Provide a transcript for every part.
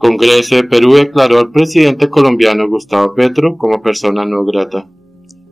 Congreso de Perú declaró al presidente colombiano Gustavo Petro como persona no grata.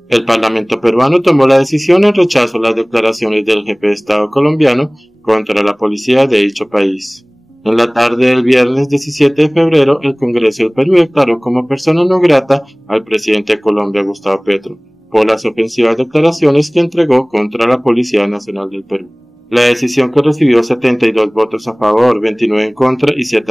El Parlamento peruano tomó la decisión en rechazo a las declaraciones del jefe de Estado colombiano contra la policía de dicho país. En la tarde del viernes 17 de febrero, el Congreso del Perú declaró como persona no grata al presidente de Colombia, Gustavo Petro, por las ofensivas declaraciones que entregó contra la Policía Nacional del Perú. La decisión que recibió 72 votos a favor, 29 en contra y 7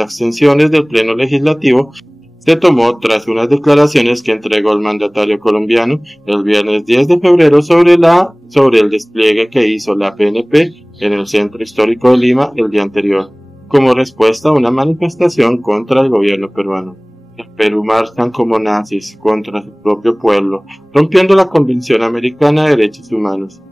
abstenciones del Pleno Legislativo se tomó tras unas declaraciones que entregó el mandatario colombiano el viernes 10 de febrero sobre, la, sobre el despliegue que hizo la PNP en el centro histórico de Lima el día anterior, como respuesta a una manifestación contra el gobierno peruano. El Perú marchan como nazis contra su propio pueblo, rompiendo la Convención Americana de Derechos Humanos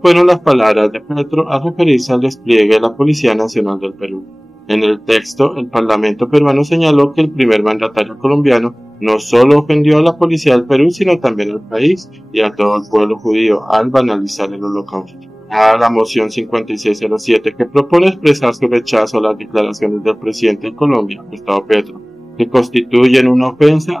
fueron las palabras de Petro a referirse al despliegue de la Policía Nacional del Perú. En el texto, el Parlamento peruano señaló que el primer mandatario colombiano no solo ofendió a la policía del Perú, sino también al país y a todo el pueblo judío al banalizar el holocausto. A la moción 5607 que propone expresar su rechazo a las declaraciones del presidente de Colombia, Gustavo Petro, que constituyen una ofensa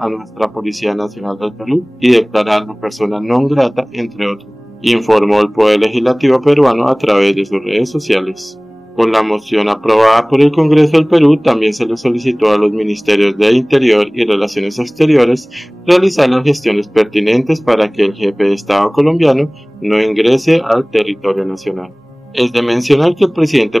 a nuestra Policía Nacional del Perú y declararla persona non grata, entre otros informó el Poder Legislativo peruano a través de sus redes sociales. Con la moción aprobada por el Congreso del Perú, también se le solicitó a los Ministerios de Interior y Relaciones Exteriores realizar las gestiones pertinentes para que el jefe de Estado colombiano no ingrese al territorio nacional. Es de mencionar que el presidente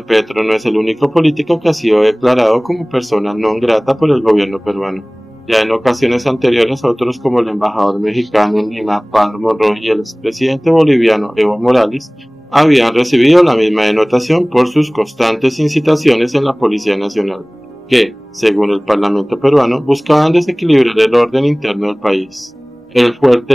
Petro no es el único político que ha sido declarado como persona no grata por el gobierno peruano. Ya en ocasiones anteriores, otros como el embajador mexicano en Lima, Pablo Monroy y el expresidente boliviano Evo Morales habían recibido la misma denotación por sus constantes incitaciones en la Policía Nacional, que, según el Parlamento peruano, buscaban desequilibrar el orden interno del país. El fuerte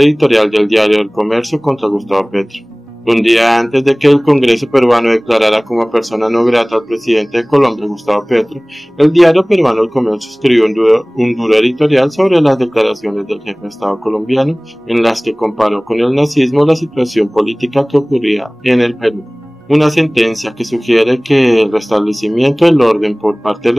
editorial del diario El Comercio contra Gustavo Petro. Un día antes de que el Congreso peruano declarara como persona no grata al presidente de Colombia, Gustavo Petro, el diario peruano El Comercio escribió un un duro editorial sobre las declaraciones del jefe de Estado colombiano, en las que comparó con el nazismo la situación política que ocurría en el Perú. Una sentencia que sugiere que el restablecimiento del orden por parte del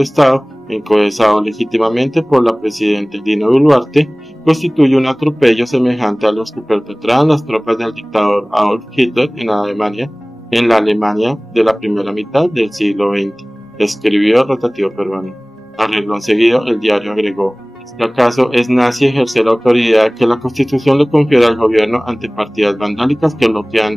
Estado, encabezado legítimamente por la presidenta Dina Boluarte, constituye un atropello semejante a los que perpetraban las tropas del dictador Adolf Hitler en Alemania, en la Alemania de la primera mitad del siglo XX, escribió el rotativo peruano. Arreglón seguido, el diario agregó, acaso es nazi ejercer la autoridad que la Constitución le confiere al gobierno ante partidas vandálicas que bloquean,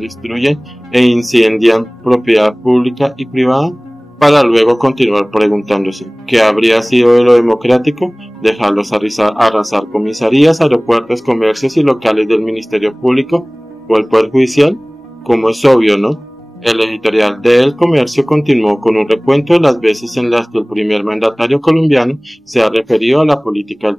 destruyen e incendian propiedad pública y privada? Para luego continuar preguntándose, ¿qué habría sido de lo democrático? Dejarlos arrasar, comisarías, aeropuertos, comercios y locales del Ministerio Público o el Poder Judicial? Como es obvio, ¿no? El editorial de El Comercio continuó con un recuento de las veces en las que el primer mandatario colombiano se ha referido a la política del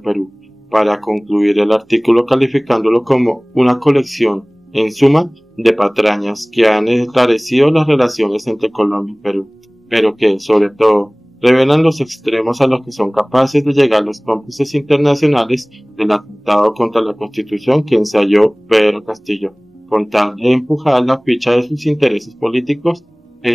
Perú, para concluir el artículo calificándolo como una colección, en suma, de patrañas que han esclarecido las relaciones entre Colombia y Perú, pero que, sobre todo, revelan los extremos a los que son capaces de llegar los cómplices internacionales del atentado contra la Constitución que ensayó Pedro Castillo con tal de empujar la ficha de sus intereses políticos e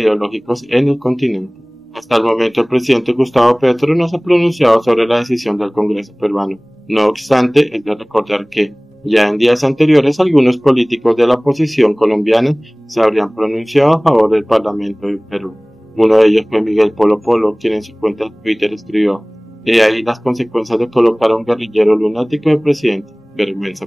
ideológicos en el continente. Hasta el momento el presidente Gustavo Petro no se ha pronunciado sobre la decisión del Congreso peruano. No obstante, es de recordar que ya en días anteriores algunos políticos de la oposición colombiana se habrían pronunciado a favor del Parlamento de Perú. Uno de ellos fue Miguel Polo Polo, quien en su cuenta de Twitter escribió, He ahí las consecuencias de colocar a un guerrillero lunático de presidente, vergüenza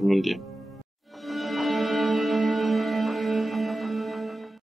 mundial.